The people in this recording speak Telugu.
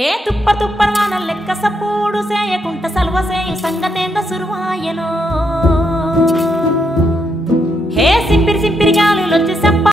హే తుప్ప తుప్పర్వాన లెక్క సపోడు సేయకుంట సల్వ సేయు సంగతేంద సురువాయనో